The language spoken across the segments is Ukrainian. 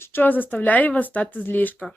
Що заставляє вас стати з ліжка?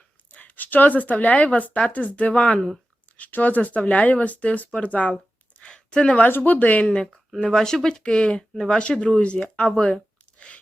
Що заставляє вас стати з дивану? Що заставляє вас йти в спортзал? Це не ваш будильник, не ваші батьки, не ваші друзі, а ви.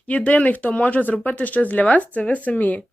Єдиний, хто може зробити щось для вас, це ви самі.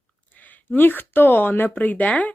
Ніхто не прийде,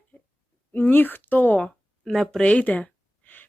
ніхто не прийде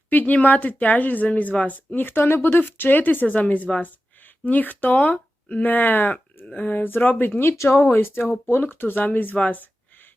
піднімати тяжість замість вас. Ніхто не буде вчитися замість вас. Ніхто не е, зробить нічого із цього пункту замість вас.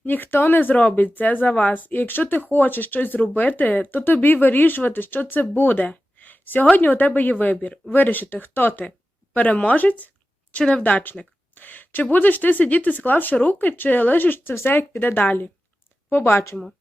Ніхто не зробить це за вас. І якщо ти хочеш щось зробити, то тобі вирішувати, що це буде. Сьогодні у тебе є вибір вирішити, хто ти переможець чи невдачник. Чи будеш ти сидіти, склавши руки, чи лишиш це все, як піде далі? Побачимо.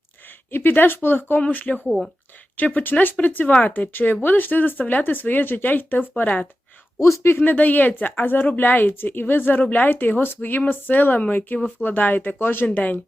І підеш по легкому шляху. Чи почнеш працювати, чи будеш ти заставляти своє життя йти вперед? Успіх не дається, а заробляється, і ви заробляєте його своїми силами, які ви вкладаєте кожен день.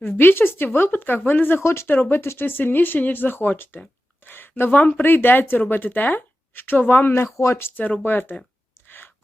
В більшості випадках ви не захочете робити щось сильніше, ніж захочете. Но вам прийдеться робити те, що вам не хочеться робити.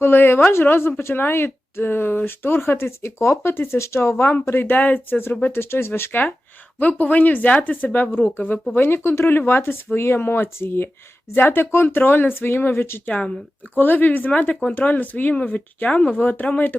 Коли ваш розум починає е, штурхатись і копатися, що вам прийдеться зробити щось важке, ви повинні взяти себе в руки, ви повинні контролювати свої емоції, взяти контроль над своїми відчуттями. Коли ви візьмете контроль над своїми відчуттями, ви отримаєте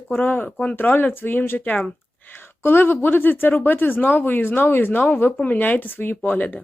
контроль над своїм життям. Коли ви будете це робити знову і знову і знову, ви поміняєте свої погляди.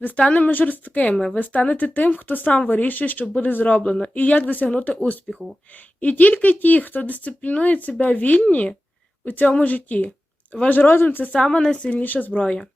Ви станете жорсткими, ви станете тим, хто сам вирішує, що буде зроблено, і як досягнути успіху. І тільки ті, хто дисциплінує себе вільні у цьому житті, ваш розум це сама найсильніша зброя.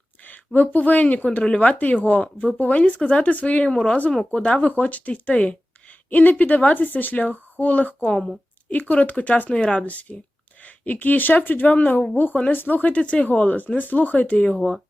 Ви повинні контролювати його, ви повинні сказати своєму розуму, куди ви хочете йти, і не піддаватися шляху легкому і короткочасної радості, які шепчуть вам на вухо, не слухайте цей голос, не слухайте його.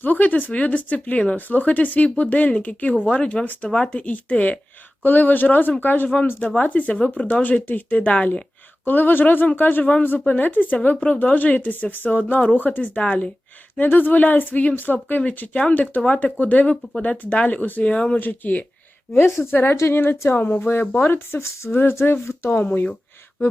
Слухайте свою дисципліну, слухайте свій будильник, який говорить вам вставати і йти. Коли ваш розум каже вам здаватися, ви продовжуєте йти далі. Коли ваш розум каже вам зупинитися, ви продовжуєтеся все одно рухатись далі. Не дозволяй своїм слабким відчуттям диктувати, куди ви попадете далі у своєму житті. Ви зосереджені на цьому, ви боретеся з втомою, ви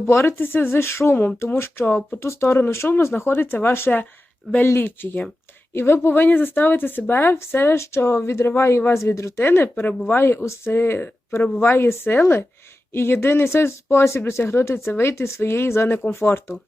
боретеся з шумом, тому що по ту сторону шуму знаходиться ваше величіє. І ви повинні заставити себе все, що відриває вас від рутини, перебуває у си... перебуває сили, і єдиний спосіб досягнути це вийти з своєї зони комфорту.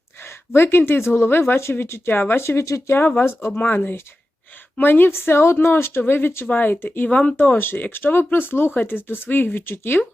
Викиньте із голови ваші відчуття, ваші відчуття вас обманують. Мені все одно, що ви відчуваєте, і вам теж, якщо ви прислухаєтесь до своїх відчуттів,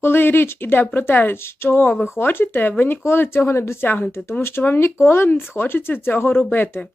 коли річ іде про те, що ви хочете, ви ніколи цього не досягнете, тому що вам ніколи не схочеться цього робити.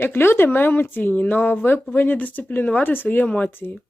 Як люди, ми емоційні, але ви повинні дисциплінувати свої емоції.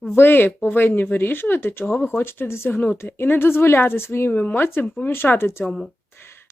Ви повинні вирішувати, чого ви хочете досягнути, і не дозволяти своїм емоціям помішати цьому.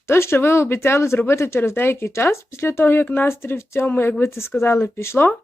То, що ви обіцяли зробити через деякий час, після того, як настрій в цьому, як ви це сказали, пішло,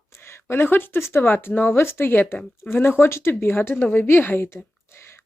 ви не хочете вставати, але ви встаєте. Ви не хочете бігати, але ви бігаєте.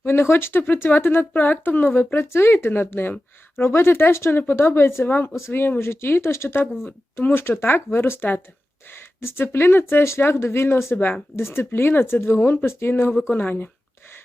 Ви не хочете працювати над проектом, але ви працюєте над ним. Робити те, що не подобається вам у своєму житті, то що так, тому що так ви ростете. Дисципліна це шлях до вільного себе. Дисципліна це двигун постійного виконання.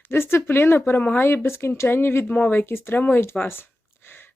Дисципліна перемагає безкінченні відмови, які стримують вас.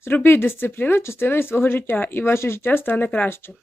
Зробіть дисципліну частиною свого життя, і ваше життя стане кращим.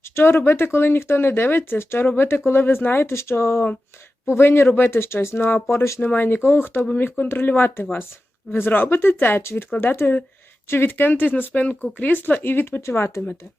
Що робити, коли ніхто не дивиться? Що робити, коли ви знаєте, що повинні робити щось, ну а поруч немає нікого, хто би міг контролювати вас? Ви зробите це, чи відкладете, чи відкинетесь на спинку крісла і відпочиватимете?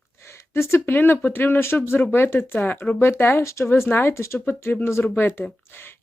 Дисципліна потрібна, щоб зробити це. Роби те, що ви знаєте, що потрібно зробити.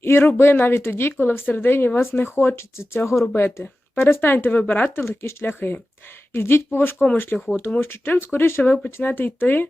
І роби навіть тоді, коли всередині вас не хочеться цього робити. Перестаньте вибирати легкі шляхи. Йдіть по важкому шляху, тому що чим скоріше ви почнете йти,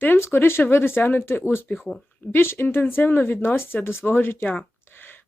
тим скоріше ви досягнете успіху. Більш інтенсивно відноситься до свого життя.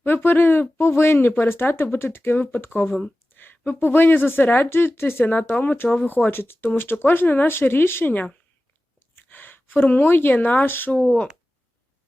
Ви пере... повинні перестати бути таким випадковим. Ви повинні зосереджуватися на тому, чого ви хочете, тому що кожне наше рішення формує нашу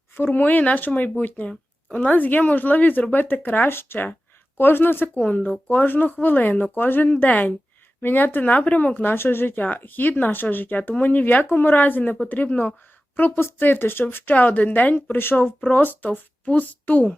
формує наше майбутнє. У нас є можливість зробити краще кожну секунду, кожну хвилину, кожен день, міняти напрямок нашого життя, хід нашого життя. Тому ні в якому разі не потрібно пропустити, щоб ще один день пройшов просто впусту.